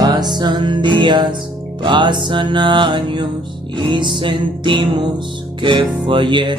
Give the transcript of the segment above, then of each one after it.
Pasan días, pasan años y sentimos que fue ayer.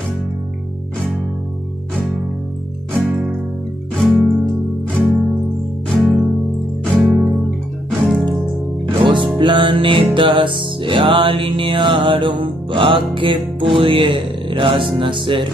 Los planetas se alinearon para que pudieras nacer.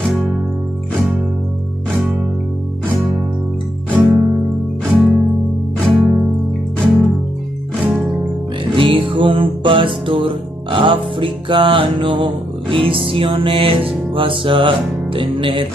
Un pastor africano, visiones vas a tener.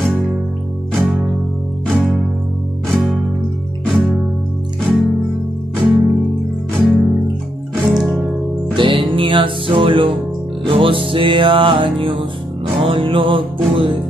Tenía solo 12 años, no lo pude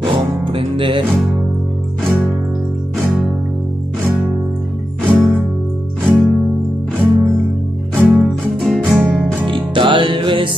comprender.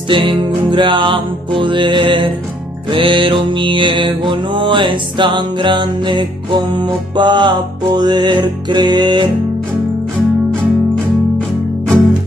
Tengo un gran poder, pero mi ego no es tan grande como para poder creer.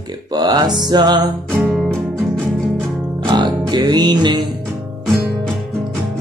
¿Qué pasa? ¿A qué vine?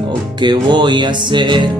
¿O qué voy a hacer?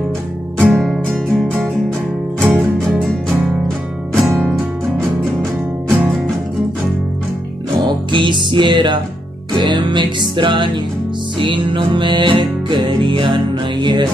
No quisiera que me extrañe si no me querían ayer.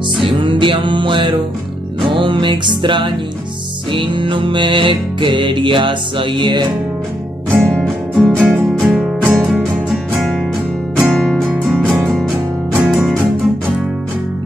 Si un día muero, no me extrañes si no me querías ayer.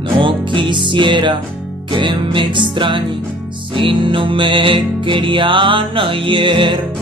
No quisiera que me extrañen si no me querían ayer.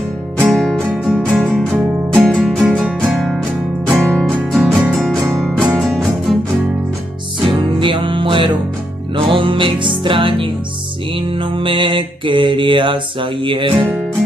Si un día muero, no me extrañes si no me querías. Ayer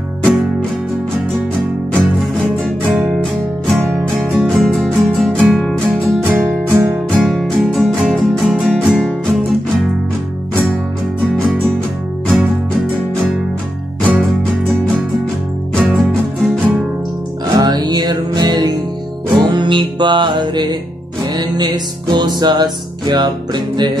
padre, tienes cosas que aprender.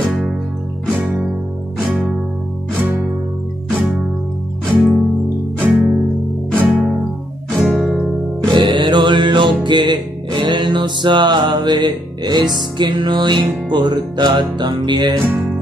Pero lo que él no sabe es que no importa también.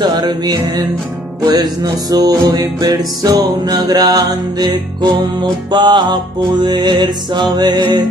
Estar bien, pues no soy persona grande como para poder saber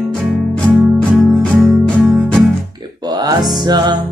qué pasa,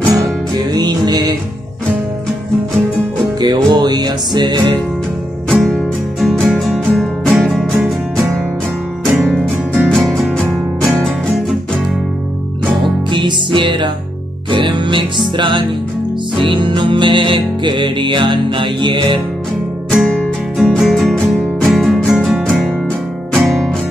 a qué vine o qué voy a hacer. No quisiera que me extrañen si no me querían ayer.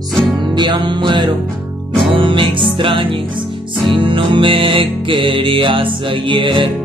Si un día muero, no me extrañes si no me querías ayer.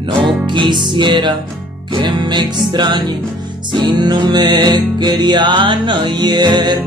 No quisiera que me extrañen si no me querían ayer.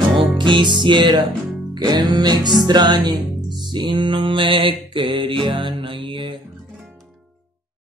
No quisiera que me extrañen si no me querían ayer.